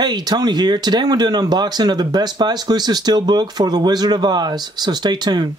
Hey, Tony here. Today I'm going to do an unboxing of the Best Buy exclusive steelbook for The Wizard of Oz, so stay tuned.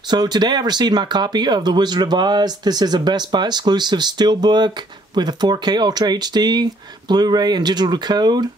So today I've received my copy of The Wizard of Oz. This is a Best Buy exclusive steelbook with a 4K Ultra HD, Blu-ray, and digital code.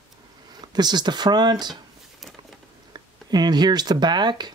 This is the front, and here's the back.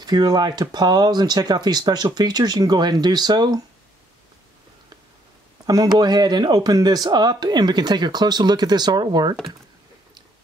If you would like to pause and check out these special features, you can go ahead and do so. I'm going to go ahead and open this up and we can take a closer look at this artwork.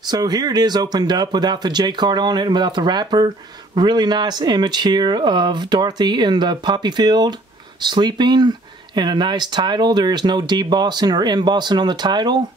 So here it is opened up without the J card on it and without the wrapper. Really nice image here of Dorothy in the poppy field sleeping and a nice title. There is no debossing or embossing on the title.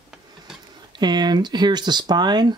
And here's the spine.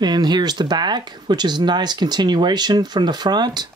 And here's the back, which is a nice continuation from the front.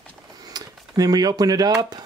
And then we open it up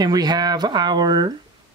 and we have our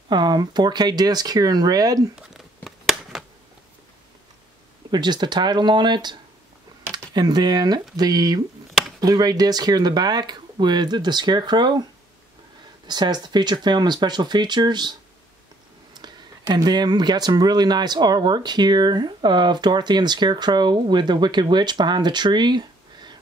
um, 4K disc here in red with just the title on it. And then the Blu-ray disc here in the back with the Scarecrow. This has the feature film and special features. And then we got some really nice artwork here of Dorothy and the Scarecrow with the Wicked Witch behind the tree.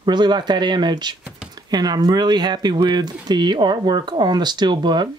Really like that image and I'm really happy with the artwork on the steelbook.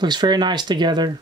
Looks very nice together.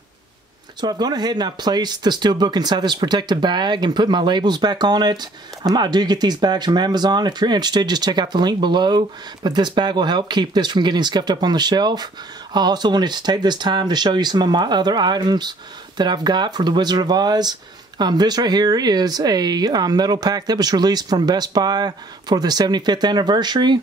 So I've gone ahead and I placed the steelbook inside this protective bag and put my labels back on it. Um, I do get these bags from Amazon. If you're interested, just check out the link below. But this bag will help keep this from getting scuffed up on the shelf. I also wanted to take this time to show you some of my other items that I've got for the Wizard of Oz. Um, this right here is a um, MetalPak that was released from Best Buy for the 75th anniversary.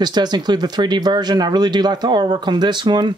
This does include the 3D version. I really do like the artwork on this one.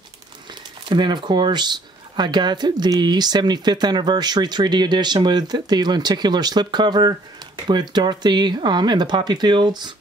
And then, of course, I got the 75th anniversary 3D edition with the lenticular slipcover with Dorothy um, and the poppy fields.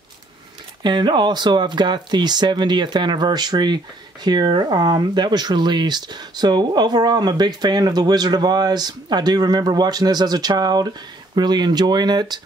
And also I've got the 70th anniversary here um, that was released. So overall, I'm a big fan of The Wizard of Oz. I do remember watching this as a child, really enjoying it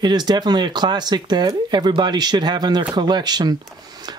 it is definitely a classic that everybody should have in their collection.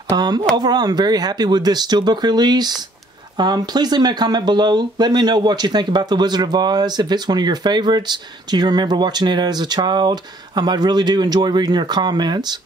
Um, overall, I'm very happy with this Steelbook release. Um, please leave me a comment below. Let me know what you think about The Wizard of Oz, if it's one of your favorites. Do you remember watching it as a child? Um, I really do enjoy reading your comments.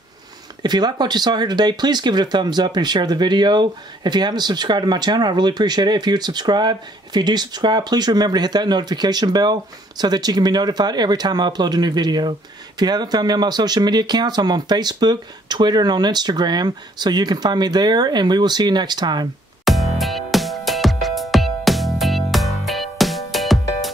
If you like what you saw here today, please give it a thumbs up and share the video. If you haven't subscribed to my channel, I really appreciate it if you would subscribe. If you do subscribe, please remember to hit that notification bell so that you can be notified every time I upload a new video. If you haven't found me on my social media accounts, I'm on Facebook, Twitter, and on Instagram, so you can find me there, and we will see you next time.